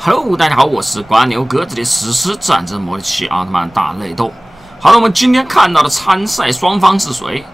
Hello，大家好，我是瓜牛哥，这里实时战争模拟器奥特曼大内斗。好了，我们今天看到的参赛双方是谁？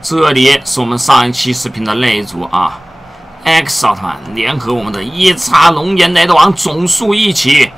这里是我们上一期视频的内组啊，X 奥特曼联合我们的一叉龙岩雷德王，总数一起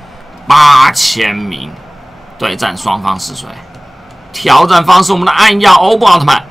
八千名。对战双方是谁？挑战方是我们的暗耀欧布奥特曼，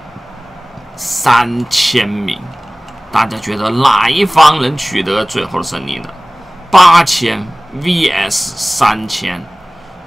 三千名。大家觉得哪一方能取得最后的胜利呢？八千 vs 三千，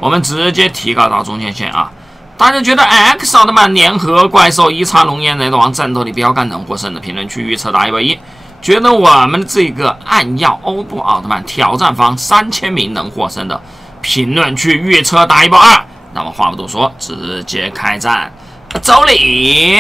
我们直接提高到中间线啊！大家觉得 X 奥特曼联合怪兽一叉龙炎雷德王战斗力标杆能获胜的？评论区预测打一百一。觉得我们这个暗耀欧布奥特曼挑战方三千名能获胜的？评论区预测打一波二。那么话不多说，直接开战，走你！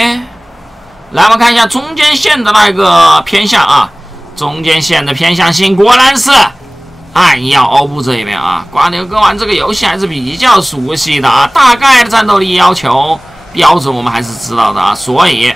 来，我们看一下中间线的那个偏向啊，中间线的偏向性果然是暗耀欧布这一边啊。瓜牛哥玩这个游戏还是比较熟悉的啊，大概的战斗力要求标准我们还是知道的啊，所以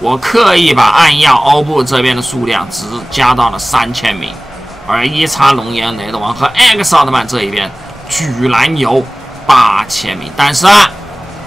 我刻意把暗耀欧布这边的数量只加到了三千名，而一叉龙岩雷德王和 X 奥特曼这一边居然有。八千名，但是啊，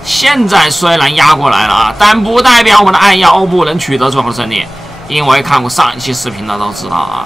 现在虽然压过来了啊，但不代表我们的暗耀欧布能取得最后胜利，因为看过上一期视频的都知道啊，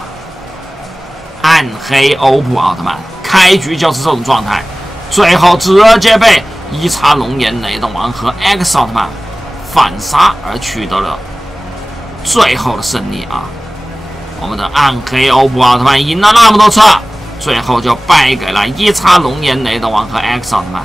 暗黑欧布奥特曼开局就是这种状态，最后直接被一叉龙岩雷德王和 X 奥特曼反杀而取得了最后的胜利啊，我们的暗黑欧布奥特曼赢了那么多次。最后就败给了一叉龙岩雷德王和 X 奥特曼。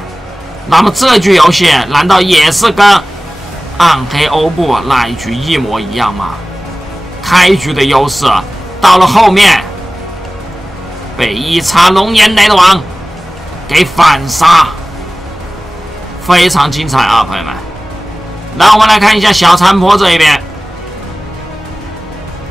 那么这局游戏难道也是跟暗黑欧布那一局一模一样吗？开局的优势到了后面被一叉龙岩雷德王给反杀，非常精彩啊，朋友们！那我们来看一下小残坡这一边，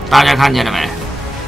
大家看见了没？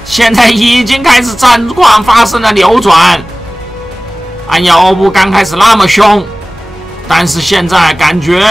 现在已经开始战况发生了扭转。暗耀欧布刚开始那么凶，但是现在感觉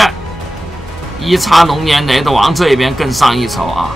一叉龙岩雷德王这边更上一筹啊！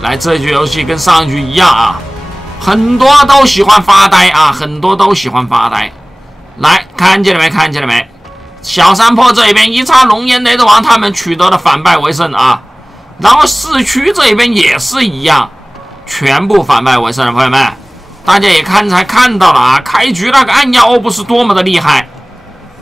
来，这局游戏跟上一局一样啊，很多都喜欢发呆啊，很多都喜欢发呆。来，看见了没？看见了没？小山坡这边一叉龙岩雷德王他们取得了反败为胜啊！然后市区这边也是一样，全部反败为胜了，朋友们，大家也看才看到了啊，开局那个暗耀欧布是多么的厉害，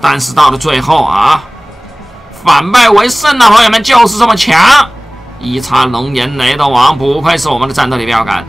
但是到了最后啊，反败为胜了，朋友们就是这么强，一叉龙岩雷德王不愧是我们的战斗力标杆，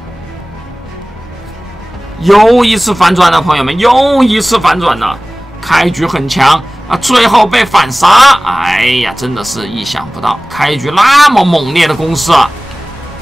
又一次反转了，朋友们又一次反转了，开局很强。啊！最后被反杀，哎呀，真的是意想不到，开局那么猛烈的攻势，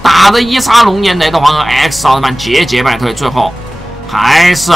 打的一叉龙岩雷德王和 X 奥特曼节节败退，最后还是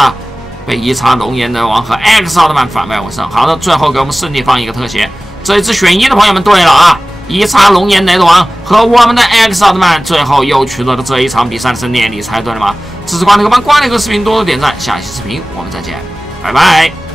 被一叉龙岩雷王和 X 奥特曼反败为胜。好的，最后给我们胜利放一个特写。这一次选一的朋友们，对了啊，一叉龙岩雷德王和我们的 X 奥特曼最后又取得了这一场比赛的胜利，你猜对了吗？支持瓜头哥帮瓜头哥视频多多点赞，下期视频我们再见，拜拜。